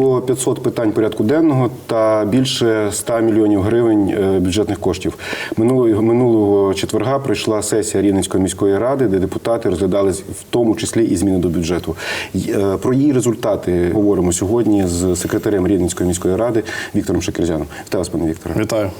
Близько 500 питань порядку денного та більше 100 мільйонів гривень е, бюджетних коштів. Минулого, минулого четверга пройшла сесія Рівненської міської ради, де депутати розглядали в тому числі і зміни до бюджету. Е, Про її результати говоримо сьогодні з секретарем Рівненської міської ради Віктором Шакерзяном. Вітаю вас, пане Вікторе. Вітаю.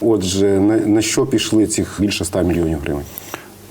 Отже, на, на що пішли цих більше 100 мільйонів гривень?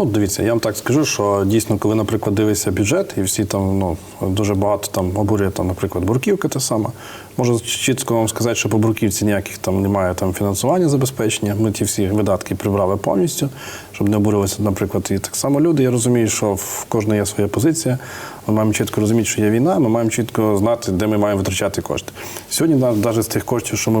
Ну, дивіться, я вам так скажу, що дійсно, коли, наприклад, дивишся бюджет, і всі там ну дуже багато там обурює там, наприклад, бурківка та сама. Можу чітко вам сказати, що по бурківці ніяких там немає там фінансування забезпечення. Ми ті всі видатки прибрали повністю, щоб не обурилися, наприклад, і так само люди. Я розумію, що в кожного є своя позиція. Ми маємо чітко розуміти, що є війна, ми маємо чітко знати, де ми маємо витрачати кошти. Сьогодні, навіть з тих коштів, що ми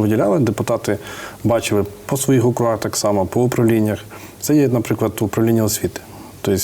виділяли, депутати бачили по своїх округах так само, по управліннях. Це є, наприклад, управління освіти. Тобто,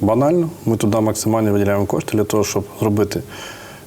банально, ми туди максимально виділяємо кошти для того, щоб зробити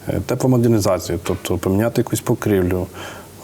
е, тепломодернізацію, тобто поміняти якусь покрівлю,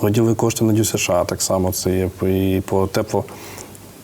виділили кошти на Дю США, так само це є і по тепло,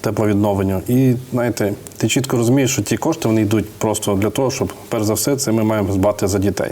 тепловідновленню. І знаєте, ти чітко розумієш, що ті кошти вони йдуть просто для того, щоб перш за все це ми маємо збати за дітей.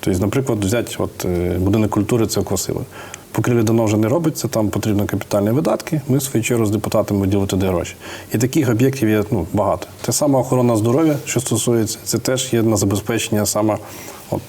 Тобто, наприклад, взяти от, е, будинок культури це Квасили. Покрівля давно вже не робиться, там потрібно капітальні видатки. Ми в свою чергу з депутатами виділили туди гроші. І таких об'єктів є ну, багато. Те саме охорона здоров'я, що стосується, це теж є на забезпечення саме от,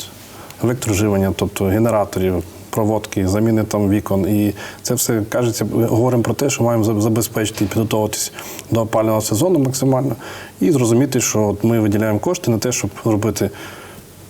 електроживлення, тобто генераторів, проводки, заміни там вікон. І це все кажеться, говоримо про те, що маємо забезпечити і підготуватись до опалювального сезону максимально, і зрозуміти, що от ми виділяємо кошти на те, щоб зробити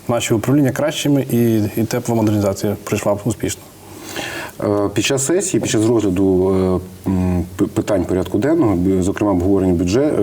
наші управління кращими, і, і тепломодернізація прийшла успішно. Е, Під час сесії, під час розгляду е, питань порядку денного, зокрема обговорення бюджет,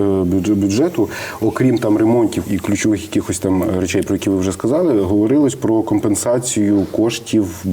бюджету, окрім там ремонтів і ключових якихось там речей, про які ви вже сказали, говорилось про компенсацію коштів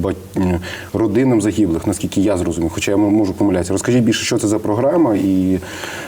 родинам загиблих, наскільки я зрозумів, хоча я можу помилятися. Розкажіть більше, що це за програма і е,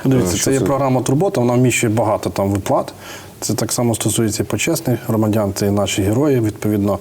Дивіться, це є програма Турбота, вона вміщує багато там виплат. Це так само стосується і почесних громадян, це і наші герої. Відповідно,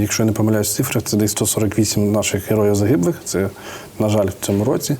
якщо я не помиляюсь цифри, це десь 148 наших героїв загиблих. Це, на жаль, в цьому році.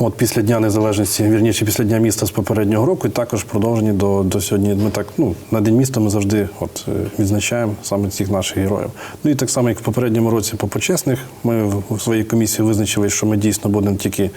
От після Дня Незалежності, вірніше, після Дня міста з попереднього року, і також продовжені до, до сьогодні. Ми так, ну, на День міста ми завжди от, е, відзначаємо саме цих наших героїв. Ну і так само, як в попередньому році по почесних, ми в- в своїй комісії визначили, що ми дійсно будемо тільки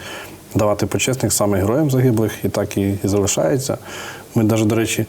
давати почесних саме героям загиблих, і так і, і залишається. Ми навіть, до речі,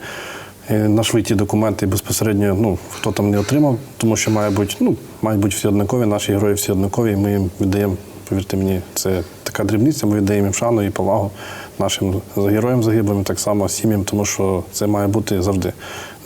е, знайшли ті документи безпосередньо, ну, хто там не отримав, тому що має бути, ну, мають бути всі однакові, наші герої всі однакові, і ми їм віддаємо, повірте мені, це така дрібниця, ми віддаємо їм шану і повагу нашим героям загиблим, так само сім'ям, тому що це має бути завжди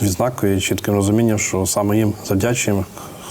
відзнакою і чітким розумінням, що саме їм завдячуємо,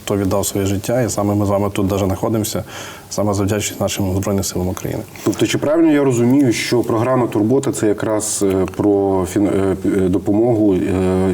хто віддав своє життя, і саме ми з вами тут навіть знаходимося, саме завдячуючи нашим Збройним силам України. Тобто, чи правильно я розумію, що програма Турбота це якраз е, про е, е, допомогу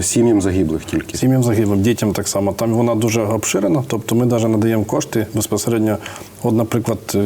сім'ям загиблих тільки? Сім'ям загиблим, дітям так само. Там вона дуже обширена, тобто ми навіть надаємо кошти безпосередньо. От, наприклад,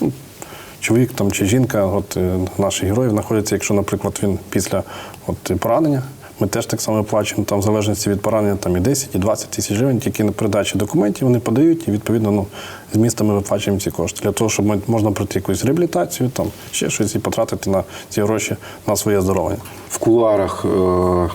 ну, чоловік там чи жінка, от наших героїв знаходиться, якщо, наприклад, він після от, поранення. Ми теж так само плачемо, там в залежності від поранення там і 10, і 20 тисяч гривень, тільки на передачі документів вони подають, і відповідно ну, з міста ми виплачуємо ці кошти для того, щоб ми, можна пройти якусь реабілітацію, там ще щось і потратити на ці гроші на своє здоров'я. В кулуарах е,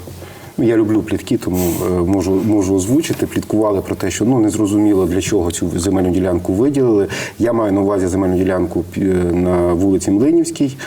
я люблю плітки, тому е, можу, можу озвучити. Пліткували про те, що ну незрозуміло для чого цю земельну ділянку виділили. Я маю на увазі земельну ділянку на вулиці Млинівській,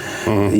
і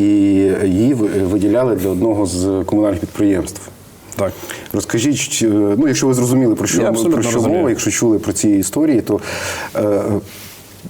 її ви- виділяли для одного з комунальних підприємств. Так. Розкажіть, ну якщо ви зрозуміли про що, про що мова, якщо чули про ці історії, то е,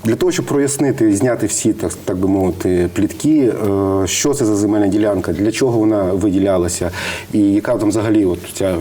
для того, щоб прояснити зняти всі, так, так би мовити, плітки, е, що це за земельна ділянка, для чого вона виділялася, і яка там взагалі от ця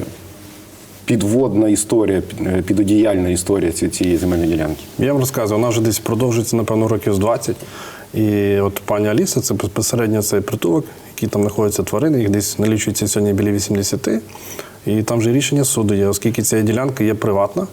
підводна історія, е, підодіяльна історія цієї земельної ділянки. Я вам розказую, вона вже десь продовжується, напевно, років з 20. І от пані Аліса, це безпосередньо цей притулок, який там знаходяться тварини, їх десь налічується сьогодні біля 80. І там вже рішення суду є, оскільки ця ділянка є приватна.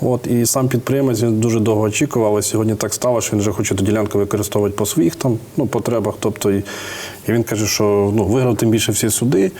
От, і сам підприємець він дуже довго очікував, але сьогодні так стало, що він вже хоче ту ділянку використовувати по своїх там, ну, потребах. Тобто, і, він каже, що ну, виграв тим більше всі суди.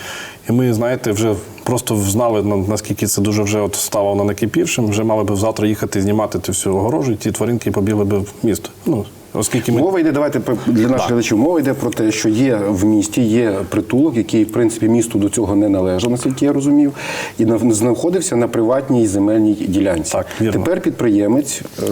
І ми, знаєте, вже просто знали, на- наскільки це дуже вже от стало на накипівшим. Вже мали б завтра їхати знімати ту всю огорожу, і ті тваринки побігли б в місто. Ну, оскільки ми Мова йде, давайте для наших глядачів. Мова йде про те, що є в місті є притулок, який в принципі місту до цього не належав, наскільки я розумів, і на- знаходився на приватній земельній ділянці. Так, вірно. Тепер підприємець е,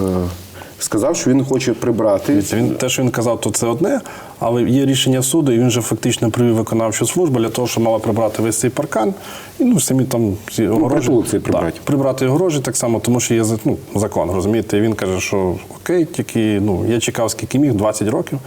сказав, що він хоче прибрати. Дивіться, він те, що він казав, то це одне, але є рішення суду, і він вже фактично привів виконавчу службу для того, щоб мала прибрати весь цей паркан і ну самі там ці огорожі. притулок цей прибрати. Так, прибрати огорожі так само, тому що є ну, закон, розумієте? І він каже, що окей, тільки ну я чекав скільки міг, 20 років.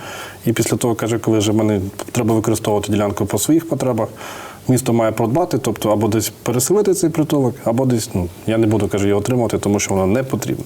І після того каже, коли вже мене треба використовувати ділянку по своїх потребах. Місто має продбати, тобто або десь переселити цей притулок, або десь ну я не буду каже, його отримувати, тому що воно не потрібно.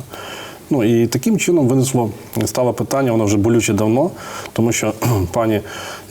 Ну і таким чином винесло стало питання, воно вже болюче давно, тому що пані,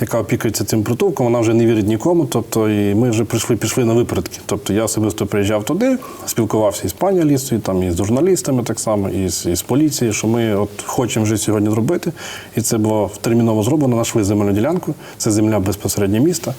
яка опікується цим притулком, вона вже не вірить нікому. Тобто, і ми вже прийшли, пішли на випередки. Тобто я особисто приїжджав туди, спілкувався із пані Алісою, там і з журналістами так само, і з, і з поліцією, що ми от хочемо вже сьогодні зробити. І це було терміново зроблено. Нашли земельну ділянку, це земля безпосередньо міста.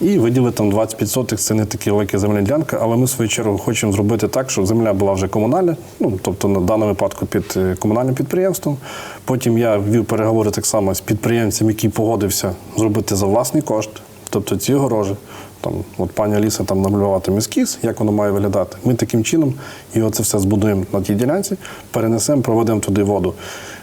І виділи там 25 сотих, це не такі великі земельні ділянки, але ми в свою чергу хочемо зробити так, щоб земля була вже комунальна, ну тобто на даному випадку під е, комунальним підприємством. Потім я вів переговори так само з підприємцем, який погодився зробити за власний кошт, тобто ці огорожі. Там, от пані Аліса там намалювала там ескіз, як воно має виглядати. Ми таким чином і оце все збудуємо на тій ділянці, перенесемо, проведемо туди воду,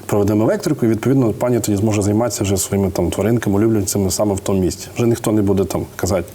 проведемо електрику, і відповідно пані тоді зможе займатися вже своїми там тваринками, улюбленцями саме в тому місці. Вже ніхто не буде там казати,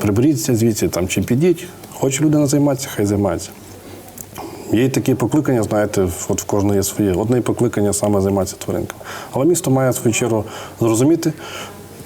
приберіться звідси там, чи підіть. Хоче людина займатися, хай займається. Є й такі покликання, знаєте, от в кожного є своє. Одне покликання саме займатися тваринками. Але місто має в свою чергу зрозуміти.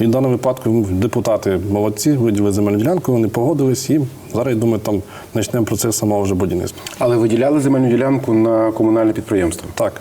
І в даному випадку ну, депутати молодці, виділили земельну ділянку, вони погодились і зараз, я думаю, там почнемо процес самого вже будівництва. Але виділяли земельну ділянку на комунальне підприємство. Так.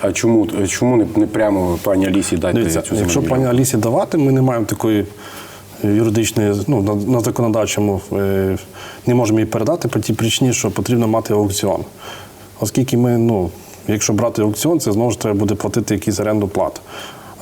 А чому, чому не, не прямо пані Алісі дати Дивіться, цю земельну якщо пані Алісі давати, ми не маємо такої е, юридичної, ну, на, на законодавчому е, не можемо її передати по тій причині, що потрібно мати аукціон. Оскільки ми, ну, якщо брати аукціон, це знову ж треба буде платити якусь оренду плату.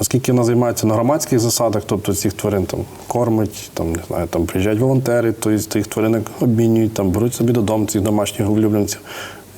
Оскільки вона займається на громадських засадах, тобто цих тварин там кормить, там не знаю, там приїжджають волонтери, то тобто тих тваринок обмінюють, там беруть собі додому цих домашніх улюбленців.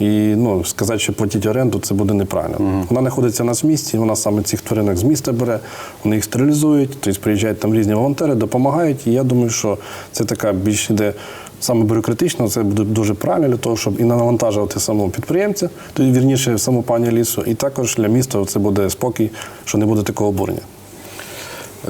І ну, сказати, що платіть оренду, це буде неправильно. Вона знаходиться на місці, вона саме цих тваринок з міста бере, вони їх стерилізують, тобто приїжджають там різні волонтери, допомагають. І я думаю, що це така більш іде саме бюрократично, це буде дуже правильно для того, щоб і навантажувати самого підприємця, тоді вірніше саму пані Лісу, і також для міста це буде спокій, що не буде такого обурення.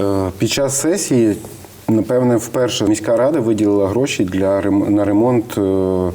Е, Під час сесії, напевне, вперше міська рада виділила гроші для на ремонт е,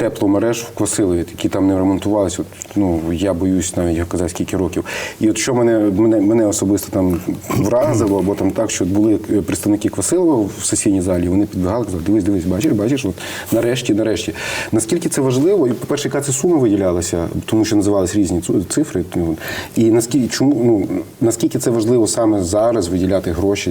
тепломереж в Квасилові, які там не ремонтувалися. Ну, я боюсь навіть я скільки років. І от що мене, мене, мене особисто там вразило, або там так, що були е, представники Квасилова в сесійній залі, вони підбігали, казали, дивись, дивись, бачиш, бачиш, от нарешті, нарешті. Наскільки це важливо, і, по-перше, яка це сума виділялася, тому що називались різні цифри. ну, І наскільки, чому, ну, наскільки це важливо саме зараз виділяти гроші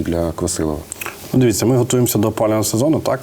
для Квасилова? Ну, дивіться, ми готуємося до опалювального сезону, так?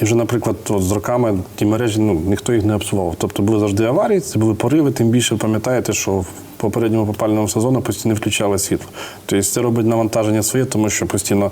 І вже, наприклад, от з роками ті мережі ну, ніхто їх не обслуговував. Тобто були завжди аварії, це були пориви, тим більше пам'ятаєте, що в попередньому опалювальному сезону постійно включали світло. Тобто це робить навантаження своє, тому що постійно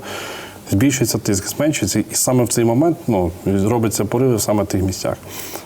збільшується тиск, зменшується, і саме в цей момент ну, робиться пориви саме в тих місцях.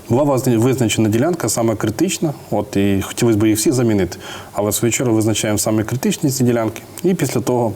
Була визна- визначена ділянка саме критична, от і хотілося б їх всі замінити, але в свою чергу визначаємо саме критичні ці ділянки, і після того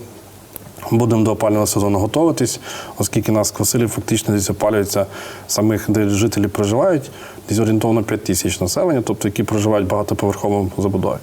Будемо до опалювального сезону готуватись, оскільки нас Квасилів фактично десь опалюється самих, де жителі проживають, десь орієнтовно 5 тисяч населення, тобто які проживають в багатоповерховому забудові.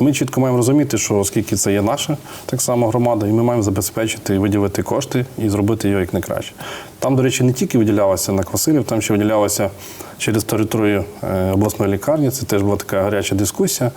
І ми чітко маємо розуміти, що оскільки це є наша так само громада, і ми маємо забезпечити виділити кошти і зробити його як найкраще. Там, до речі, не тільки виділялося на Квасилів, там ще виділялося через територію е, обласної лікарні. Це теж була така гаряча дискусія.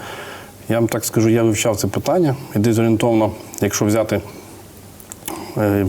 Я вам так скажу, я вивчав це питання, і десь орієнтовно, якщо взяти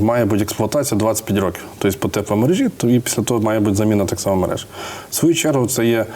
має бути експлуатація 25 років. Тобто по тепломережі, і після того має бути заміна так само мереж. В свою чергу, це є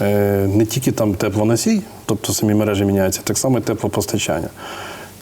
е, не тільки там теплоносій, тобто самі мережі міняються, так само і теплопостачання.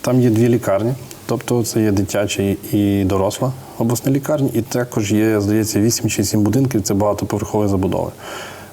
Там є дві лікарні, тобто це є дитяча і доросла обласна лікарня, і також є, здається, 8 чи 7 будинків, це багатоповерхові забудови.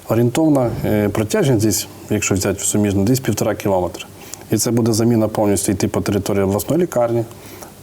Орієнтовна е, протяжність десь, якщо взяти суміжно, десь півтора кілометра. І це буде заміна повністю йти по території обласної лікарні.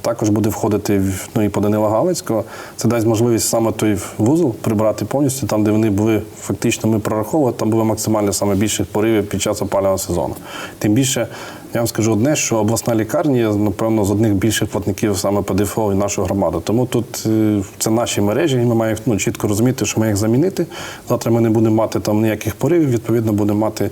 Також буде входити ну, і по Данила Галицького. Це дасть можливість саме той вузол прибрати повністю, там, де вони були, фактично ми прораховували, там було максимально саме більших поривів під час опалювального сезону. Тим більше Я вам скажу одне, що обласна лікарня напевно, з одних більших платників саме по ДФО і нашої громади. Тому тут е, це наші мережі, і ми маємо ну, чітко розуміти, що ми їх замінити. Завтра ми не будемо мати там ніяких поривів, відповідно, будемо мати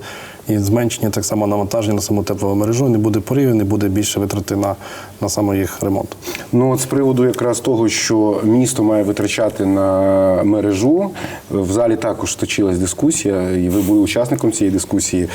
і зменшення так само навантаження на саму теплову мережу. Не буде поривів, не буде більше витрати на, на саме їх ремонт. Ну, от з приводу якраз того, що місто має витрачати на мережу, в залі також точилась дискусія, і ви були учасником цієї дискусії.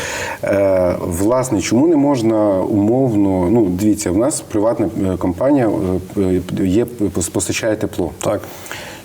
Е, власне, чому не можна умовно? Ну, дивіться, в нас приватна е, компанія е, є постачає тепло. Так.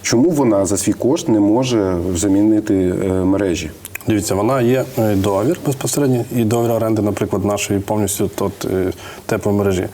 Чому вона за свій кошт не може замінити е, мережі? Дивіться, вона є е, договір безпосередньо і договір оренди, наприклад, нашої повністю тут е, тепломережі.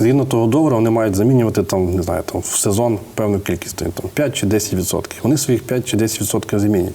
Згідно того договору, вони мають замінювати там, не знаю, там в сезон певну кількість, там 5 чи 10%. Вони своїх 5 чи 10% замінять.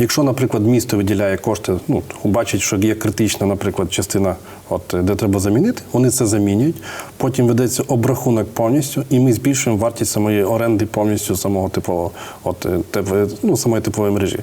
Якщо, наприклад, місто виділяє кошти, ну бачить, що є критична, наприклад, частина, от де треба замінити, вони це замінюють. Потім ведеться обрахунок повністю, і ми збільшуємо вартість самої оренди повністю самого типового, от е, ну, самої теплової мережі.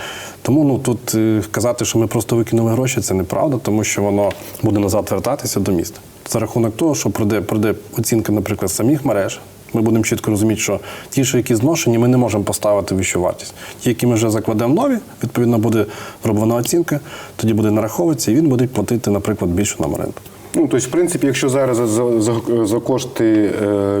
Тому ну тут е, казати, що ми просто викинули гроші, це неправда, тому що воно буде назад вертатися до міста. За рахунок того, що пройде, пройде оцінка, наприклад, самих мереж. Ми будемо чітко розуміти, що ті, що які зношені, ми не можемо поставити вищу вартість. Ті, які ми вже закладемо нові, відповідно буде зроблена оцінка, тоді буде нараховуватися, і він буде платити, наприклад, більшу нам оренду. Ну, тобто, в принципі, якщо зараз за, за, за, кошти е,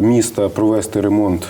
міста провести ремонт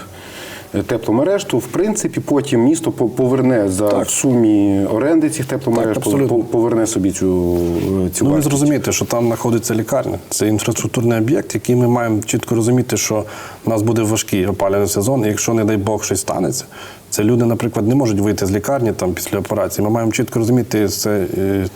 тепломереж, то в принципі потім місто по- поверне за Так. в сумі оренди цих тепломереж, Так, поверне собі цю, е, цю Ну, ви зрозумієте, що там знаходиться лікарня. Це інфраструктурний об'єкт, який ми маємо чітко розуміти, що в нас буде важкий опалювальний сезон, і якщо, не дай Бог, щось станеться, це люди, наприклад, не можуть вийти з лікарні там після операції. Ми маємо чітко розуміти, це е,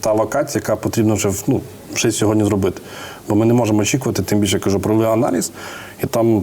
та локація, яка потрібно вже ну, вже сьогодні зробити. Бо ми не можемо очікувати, тим більше кажу, провели аналіз, і там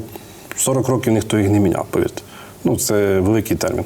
40 років ніхто їх не міняв, повірте. Ну, це великий термін.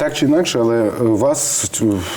Так чи інакше, але е, вас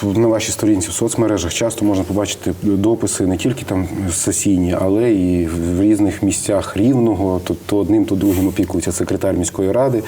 на вашій сторінці в соцмережах часто можна побачити дописи не тільки там сесійні, але і в різних місцях рівного, то, то одним, то другим опікується секретар міської ради.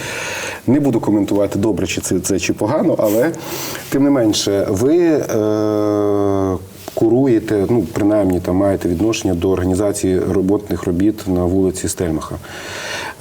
Не буду коментувати, добре чи це, це чи погано, але тим не менше, ви е, куруєте, ну принаймні там маєте відношення до організації роботних робіт на вулиці Стельмаха.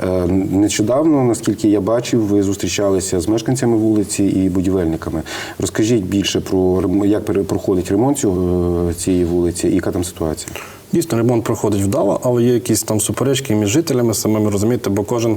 Е, Нещодавно, наскільки я бачив, ви зустрічалися з мешканцями вулиці і будівельниками. Розкажіть більше про як проходить ремонт цього- цієї вулиці і яка там ситуація. Дійсно, ремонт проходить вдало, але є якісь там суперечки між жителями самими, розумієте, бо кожен,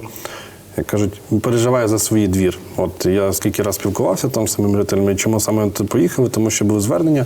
як кажуть, переживає за свій двір. От я скільки раз спілкувався там з самими жителями, чому саме тут поїхали, тому що були звернення.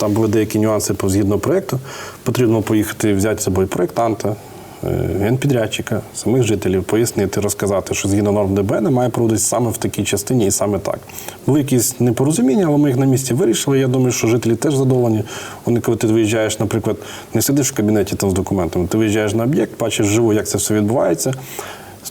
Там були деякі нюанси по згідно проєкту. Потрібно поїхати взяти з собою проєктанта, е, генпідрядчика, самих жителів, пояснити, розказати, що згідно норм ДБН має проводитися саме в такій частині і саме так. Були якісь непорозуміння, але ми їх на місці вирішили. Я думаю, що жителі теж задоволені. Вони, коли ти виїжджаєш, наприклад, не сидиш в кабінеті там з документами, ти виїжджаєш на об'єкт, бачиш живо, як це все відбувається.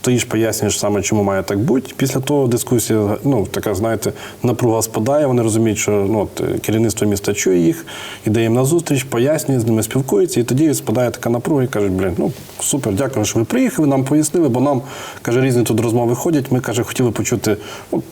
Стоїш, пояснюєш саме, чому має так бути. Після того дискусія, ну така, знаєте, напруга спадає. Вони розуміють, що ну, от, керівництво міста чує їх, іде їм на зустріч, пояснює, з ними спілкується, і тоді спадає така напруга і кажуть, блін, ну супер, дякую, що ви приїхали, нам пояснили, бо нам каже, різні тут розмови ходять. Ми каже, хотіли почути, ну,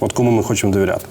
от кому ми хочемо довіряти.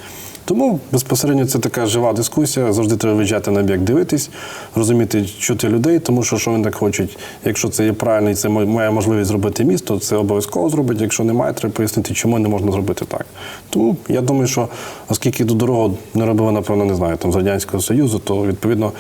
Тому безпосередньо це така жива дискусія. Завжди треба виїжджати на об'єкт, дивитись, розуміти, чути людей, тому що що вони так хочуть. Якщо це є правильно і це має можливість зробити місто, це обов'язково зробить. Якщо немає, треба пояснити, чому не можна зробити так. Тому я думаю, що оскільки до дорогу не робили, напевно, не знаю, там з Радянського Союзу, то відповідно.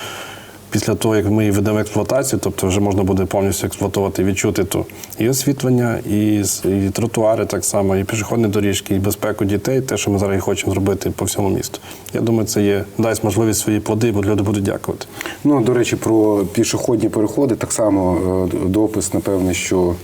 Після того, як ми її ведемо експлуатацію, тобто вже можна буде повністю експлуатувати, відчути то і освітлення, і, і тротуари так само, і пішохідні доріжки, і безпеку дітей, те, що ми зараз хочемо зробити по всьому місту. Я думаю, це є дасть можливість свої плоди, бо люди будуть дякувати. Ну, до речі, про пішохідні переходи так само е, допис, напевне, що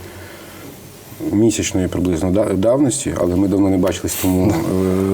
місячної приблизно давності, але ми давно не бачились, тому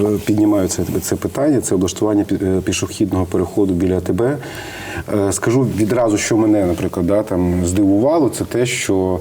е, піднімаю це, це питання. Це облаштування е, пішохідного переходу біля тебе. Е, Скажу відразу, що мене, наприклад, да, там здивувало, це те, що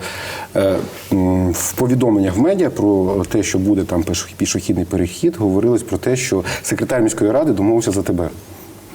в повідомленнях в медіа про те, що буде там пішохідний перехід, говорилось про те, що секретар міської ради домовився за тебе.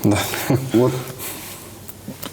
Да. От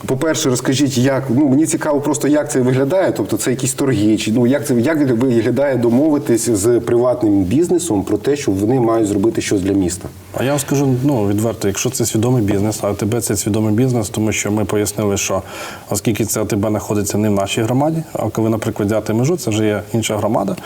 По-перше, розкажіть, як ну мені цікаво, просто як це виглядає. Тобто, це якісь торги, чи ну як це як виглядає домовитись з приватним бізнесом про те, що вони мають зробити щось для міста? А я вам скажу ну відверто, якщо це свідомий бізнес, а АТБ це свідомий бізнес, тому що ми пояснили, що оскільки це АТБ знаходиться не в нашій громаді, а коли, наприклад, взяти межу, це вже є інша громада.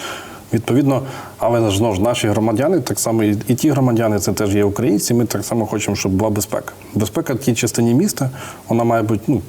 Відповідно, але ж наші громадяни, так само і, і ті громадяни, це теж є українці. Ми так само хочемо, щоб була безпека. Безпека в тій частині міста, вона має бути ну,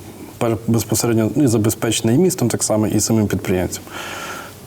безпосередньо ну, і забезпечена і містом, так само і самим підприємцем.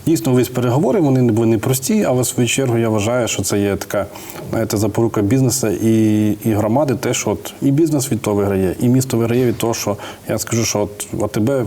Дійсно, весь переговори вони були непрості, але в свою чергу я вважаю, що це є така знаєте, запорука бізнесу і, і громади, те, що от і бізнес від того виграє, і місто виграє від того, що я скажу, що от АТБ е,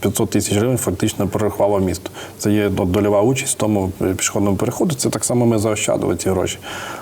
500 тисяч гривень фактично перерахувало місто. Це є от дольова участь в тому е, пішохідному переходу. Це так само ми заощадили ці гроші.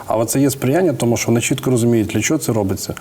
Але це є сприяння, тому що вони чітко розуміють, для чого це робиться.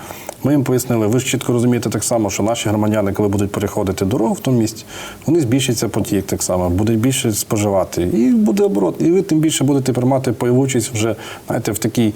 Ми їм пояснили, ви ж чітко розумієте так само, що наші громадяни, коли будуть переходити дорогу в тому місці, вони збільшиться потік так само, будуть більше споживати. І буде оборот. І ви тим більше будете приймати пайову вже знаєте, в такій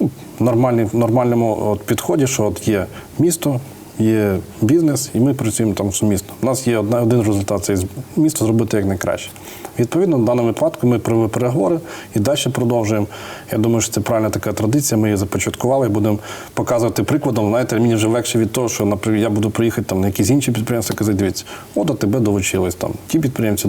ну, нормальній, нормальному от підході, що от є місто. Є бізнес, і ми працюємо там сумісно. У нас є один результат це місто зробити як найкраще. Відповідно, в даному випадку ми провели переговори і далі продовжуємо. Я думаю, що це правильна така традиція. Ми її започаткували і будемо показувати прикладом. Знаєте, мені вже легше від того, що наприклад, я буду приїхати там на якісь інші підприємства, казати, дивіться, от до тебе долучились там, ті підприємці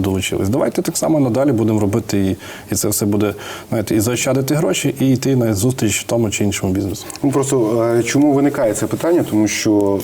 долучились. Давайте так само надалі будемо робити, і, і це все буде знаєте, і заощадити гроші, і йти на зустріч в тому чи іншому бізнесу. Ну просто е, чому виникає це питання? Тому що.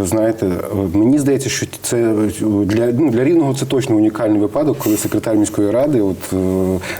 Знаєте, мені здається, що це для, ну, для рівного це точно унікальний випадок, коли секретар міської ради от, е,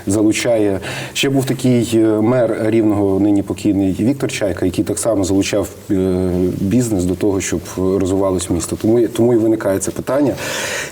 залучає. Ще був такий е, мер рівного нині покійний Віктор Чайка, який так само залучав е, бізнес до того, щоб розвивалось місто. Тому, тому і виникає це питання.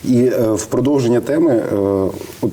І в продовження теми, от,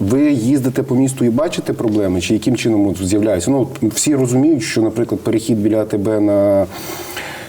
ви їздите по місту і бачите проблеми, чи яким чином з'являються? Ну, всі розуміють, що, наприклад, перехід біля АТБ на,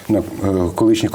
на е, колишній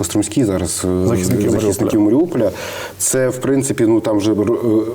зараз е, Захисників захисників Маріуполя, це в принципі ну там вже е,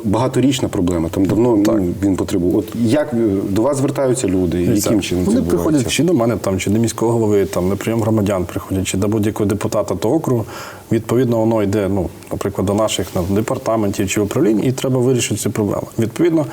багаторічна проблема. Там давно ну, він потребує. От як до вас звертаються люди? І Яким чином Вони це приходять чи до мене, там, чи до міського голови, там, на прийом громадян приходять, чи до будь-якого депутата того округу. Відповідно, воно йде, ну, наприклад, до наших на, департаментів чи управлінь, і треба вирішити цю проблему. Відповідно,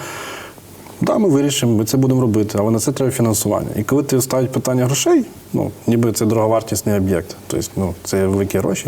да, ми вирішимо, ми це будемо робити, але на це треба фінансування. І коли ти ставить питання грошей, ну, ніби це дороговартісний об'єкт, тобто ну, це великі гроші.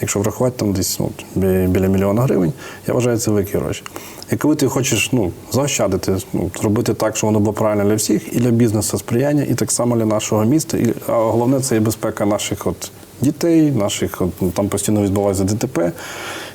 Якщо врахувати там десь ну, біля мільйона гривень, я вважаю, це великі гроші. І коли ти хочеш ну, заощадити, ну, зробити так, щоб воно було правильно для всіх, і для бізнесу сприяння, і так само для нашого міста. І, а головне це і безпека наших от, дітей, наших от, ну, там постійно відбувається ДТП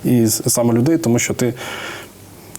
і саме людей, тому що ти.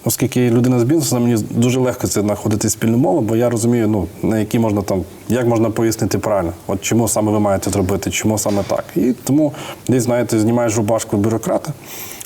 Оскільки людина з бізнесу, мені дуже легко це знаходити спільну мову, бо я розумію, ну на які можна там, як можна пояснити правильно, от чому саме ви маєте зробити, чому саме так. І тому десь, знаєте, знімаєш рубашку бюрократа,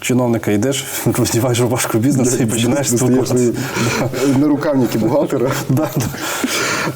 чиновника, йдеш, роздіваєш рубашку бізнесу і починаєш спілкуватися. на рукавники бухгалтера.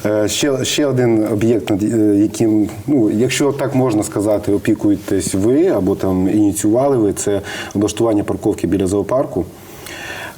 Е, Ще, ще один об'єкт, е, яким, ну, якщо так можна сказати, опікуєтесь ви або там ініціювали ви, це облаштування парковки біля зоопарку.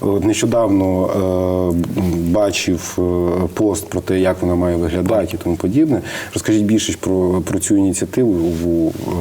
От Нещодавно е, бачив е, пост про те, як вона має виглядати і тому подібне. Розкажіть більше про, про цю ініціативу, е,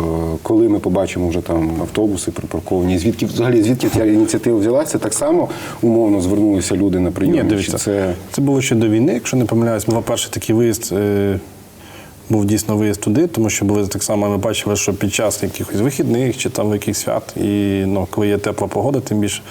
коли ми побачимо вже там автобуси припарковані. Звідки взагалі звідки ця ініціатива взялася? Так само умовно звернулися люди на прийом. Ні, дивіться, це це було ще до війни, якщо не помиляюсь. Був перший такий виїзд. Е, був дійсно виїзд туди, тому що були так само, ми бачили, що під час якихось вихідних чи там якихось свят, і ну, коли є тепла погода, тим більше,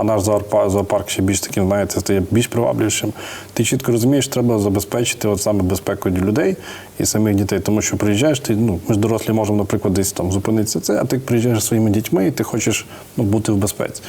а наш зоопарк, ще більш таким, знаєте, стає більш привабливішим. Ти чітко розумієш, треба забезпечити от саме безпеку людей і самих дітей. Тому що приїжджаєш, ти, ну, ми ж дорослі можемо, наприклад, десь там зупинитися це, а ти приїжджаєш зі своїми дітьми і ти хочеш ну, бути в безпеці.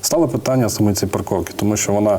Стало питання саме цієї парковки, тому що вона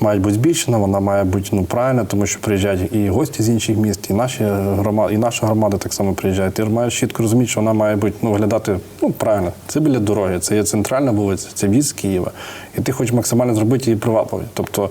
має бути збільшена, вона має бути ну, правильна, тому що приїжджають і гості з інших міст, і наші громади, і наша громада так само приїжджає. Ти маєш чітко розуміти, що вона має бути ну, виглядати ну, правильно. Це біля дороги, це є центральна вулиця, це в'їзд з Києва. І ти хочеш максимально зробити її привабливою. Тобто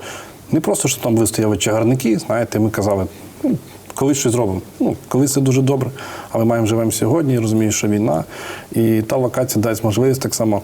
не просто, що там вистояли чагарники, знаєте, ми казали, ну, колись щось зробимо. Ну, колись це дуже добре, але маємо живемо сьогодні, розумієш, що війна. І та локація дасть можливість так само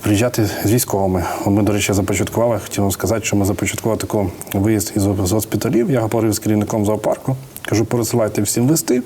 приїжджати з військовими. Ми, до речі, започаткували, хотів вам сказати, що ми започаткували такий виїзд із госпіталів. Я говорив з керівником зоопарку, кажу, пересилайте всім листи.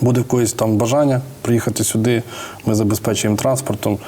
буде в когось там бажання приїхати сюди, ми забезпечуємо транспортом.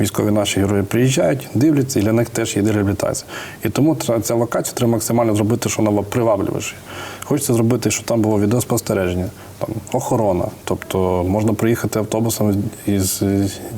Військові наші герої приїжджають, дивляться, і для них теж є реабілітація. І тому ця локація треба максимально зробити, що вона привабливіше. Хочеться зробити, щоб там було відеоспостереження, там охорона. Тобто можна приїхати автобусом із,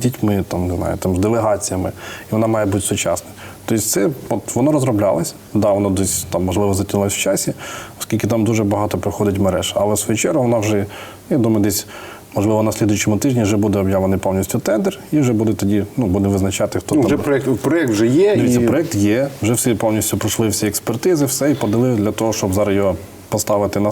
дітьми, там не знаю, там з делегаціями, і вона має бути сучасна. Тобто це от воно розроблялось, да, воно десь там можливо затягнулося в часі, оскільки там дуже багато приходить мереж. Але в свою чергу вона вже, я думаю, десь. Можливо, на слідуючому тижні вже буде об'явлений повністю тендер, і вже буде тоді ну, буде визначати, хто Ну, там. проект, проект вже є. Дивіться, і... проект є, вже всі повністю пройшли всі експертизи, все і подали для того, щоб зараз його поставити на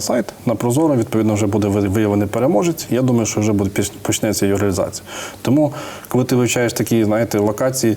сайт на Прозоро. Відповідно, вже буде виявлений переможець. Я думаю, що вже буде почнеться його реалізація. Тому, коли ти вивчаєш такі, знаєте, локації.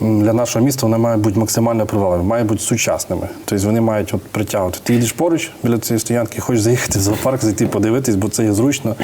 Для нашого міста вони мають бути максимально привабливими, мають бути сучасними. Тобто вони мають от притягувати. Ти їдеш поруч біля цієї стоянки, хочеш заїхати в зоопарк, зайти подивитись, бо це є зручно.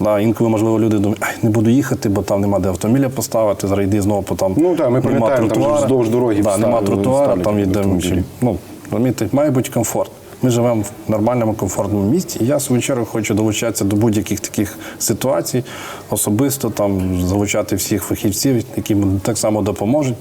Да, інколи, можливо, люди думають, ай, не буду їхати, бо там нема де автомобіля поставити. Зараз йди знову, бо там Ну, так, ми нема пам'ятаємо, там вздовж дороги да, нема ставили- тротуара, там автомобілі. Ну, розумієте, має бути комфорт. Ми живемо в нормальному, комфортному місті. І я в свою чергу хочу долучатися до будь-яких таких ситуацій, особисто там залучати всіх фахівців, які так само допоможуть,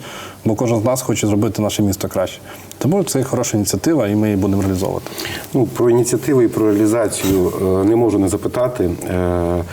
бо кожен з нас хоче зробити наше місто краще. Тому це хороша ініціатива, і ми її будемо реалізовувати. Ну, про ініціативи і про реалізацію е, не можу не запитати. Е,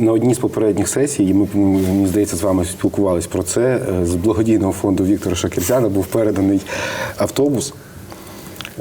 На одній з попередніх сесій, і ми, мені здається, з вами спілкувалися про це. е, З благодійного фонду Віктора Шакірзяна був переданий автобус.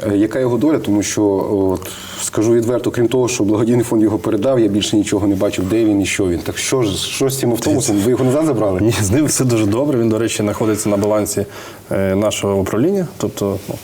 Е, Яка його доля? Тому що, от, скажу відверто, крім того, що благодійний фонд його передав, я більше нічого не бачив, де він і що він. Так що ж що з цим автобусом? Ви його назад забрали? Ні, з ним все дуже добре. Він, до речі, знаходиться на балансі е, нашого управління, тобто ну,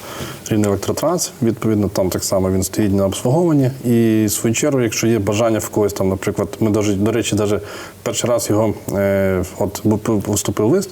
рівний електротранс. Відповідно, там так само він стоїть на обслуговуванні. І в свою чергу, якщо є бажання в когось там, наприклад, ми до речі, даже перший раз його е, от поступив лист.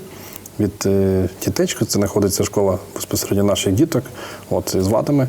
Від тітечку це знаходиться школа безпосередньо наших діток, от з вадами.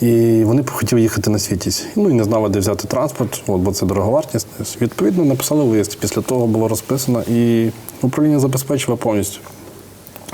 І вони хотіли їхати на світість. Ну і не знали, де взяти транспорт, от, бо це дороговартість. Відповідно, написали лист. Після того було розписано, і управління забезпечило повністю.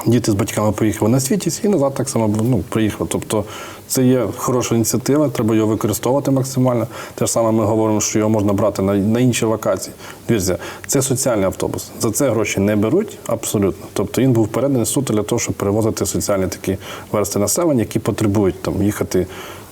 Діти з батьками поїхали на світість і назад так само ну, приїхали. Тобто це є хороша ініціатива, треба його використовувати максимально. Те ж саме ми говоримо, що його можна брати на, на інші локації. Дивіться, це соціальний автобус. За це гроші не беруть абсолютно. Тобто він був переданий суто для того, щоб перевозити соціальні такі версти населення, які потребують там їхати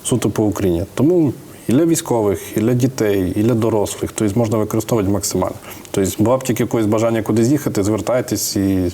суто по Україні. Тому і для військових, і для дітей, і для дорослих, тобто можна використовувати максимально. Тобто, було б тільки якось бажання кудись їхати, звертайтесь і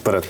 вперед.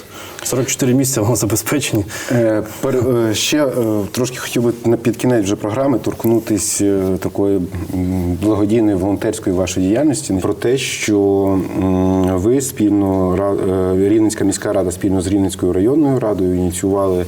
44 місця вам забезпечені. Е, пер- е, Ще е, трошки хотів би на під кінець вже програми торкнутись е, такої благодійної волонтерської вашої діяльності про те, що ви спільно е, Рівненська міська рада спільно з Рівненською районною радою ініціювали.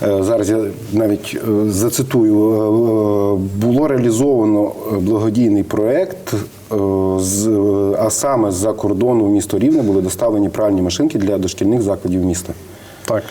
Зараз я навіть зацитую: було реалізовано благодійний проект. з- А саме з-за кордону в місто Рівне були доставлені пральні машинки для дошкільних закладів міста. Так.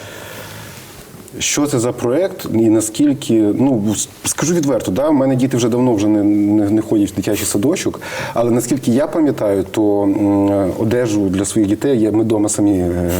Що це за проект і наскільки, ну скажу відверто, да, в мене діти вже давно вже не, не, не ходять в дитячий садочок, але наскільки я пам'ятаю, то м, одежу для своїх дітей ми вдома самі е,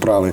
прали.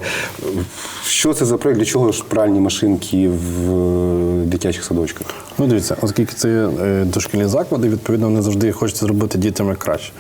Що це за проект? Для чого ж пральні машинки в е, дитячих садочках? Ну, дивіться, оскільки це е, дошкільні заклади, відповідно, вони завжди хочуть зробити дітям краще.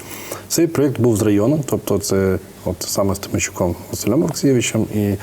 Цей проєкт був з районом, тобто це от саме з Тимощуком Василем Олексійовичем, і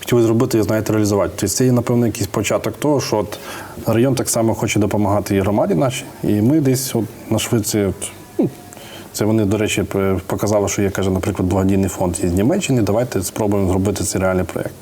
хотіли зробити, знаєте, реалізувати. Тобто це є, напевно, якийсь початок того, що от район так само хоче допомагати і громаді нашій, і ми десь от на швидці. Ну, це вони, до речі, показали, що є, каже, наприклад, благодійний фонд із Німеччини. Давайте спробуємо зробити цей реальний проєкт.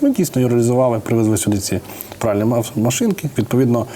Ми дійсно його реалізували, привезли сюди ці пральні машинки. Відповідно,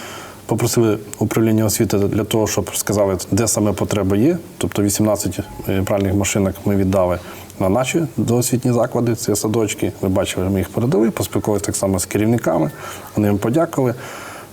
попросили управління освіти для того, щоб сказали, де саме потреба є. Тобто 18 е, пральних машинок ми віддали на наші доосвітні заклади, це садочки. Ви бачили, ми їх передали, поспілкувалися так само з керівниками. Вони їм подякували.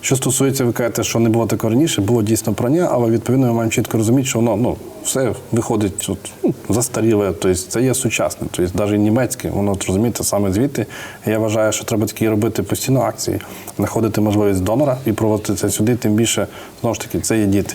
Що стосується, ви кажете, що не було такого раніше, було дійсно прання, але відповідно ми маємо чітко розуміти, що воно ну, все виходить от, ну, застаріле, тобто це є сучасне, тобто навіть німецьке, воно розумієте, саме звідти. Я вважаю, що треба такі робити постійно акції, знаходити можливість донора і проводити це сюди, тим більше, знову ж таки, це є діти.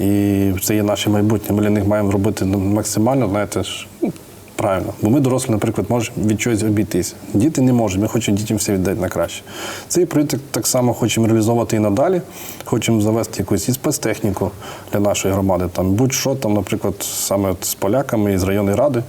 І це є наше майбутнє. Ми для них маємо робити ну, максимально, знаєте, ну, Правильно. Бо ми дорослі, наприклад, можемо від чогось обійтися. Діти не можуть, ми хочемо дітям все віддати на краще. Цей проєкт так само хочемо реалізовувати і надалі. Хочемо завести якусь і спецтехніку для нашої громади. Там будь-що, там, наприклад, саме от з поляками із районної ради.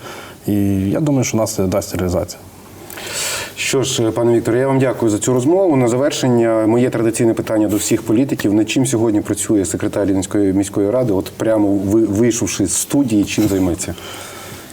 І я думаю, що нас це дасть реалізація. Що ж, пане Вікторе, я вам дякую за цю розмову. На завершення моє традиційне питання до всіх політиків: над чим сьогодні працює секретар Рівненської міської ради? От прямо вийшовши з студії, чим займеться?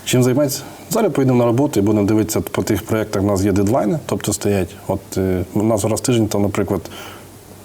Чим займається? Зараз поїдемо на роботу і будемо дивитися по тих проєктах. У нас є дедлайни, тобто стоять. От е, у нас зараз тиждень, там, наприклад,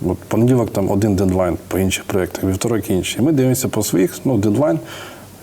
от понеділок там один дедлайн по інших проєктах, вівторок інший. Ми дивимося по своїх, ну, дедлайн.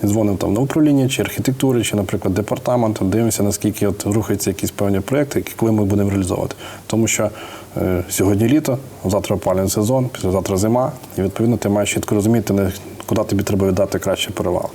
І Дзвонимо там на управління чи архітектури, чи, наприклад, департамент, дивимося, наскільки от рухаються якісь певні проєкти, які коли ми будемо реалізовувати. Тому що е, сьогодні літо, завтра опалювальний сезон, післязавтра зима, і відповідно ти маєш чітко розуміти, куди тобі треба віддати краще перевал.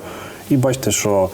І бачите, що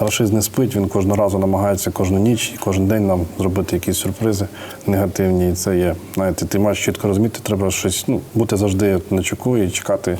Рашист не спить, він кожного разу намагається кожну ніч і кожен день нам зробити якісь сюрпризи негативні. І це є. Знаєте, ти маєш чітко розуміти, треба щось ну, бути завжди на чеку і чекати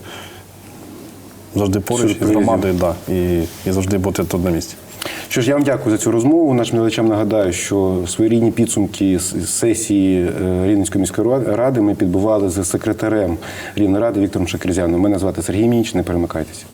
завжди поруч із громадою, да, і, і завжди бути тут на місці. Що ж, я вам дякую за цю розмову. Нашим глядачам нагадаю, що своєрідні підсумки з сесії е, Рівненської міської ра- ради ми підбували з секретарем Рівної ради Віктором Шакерзяном. Мене звати Сергій Мінч, не перемикайтеся.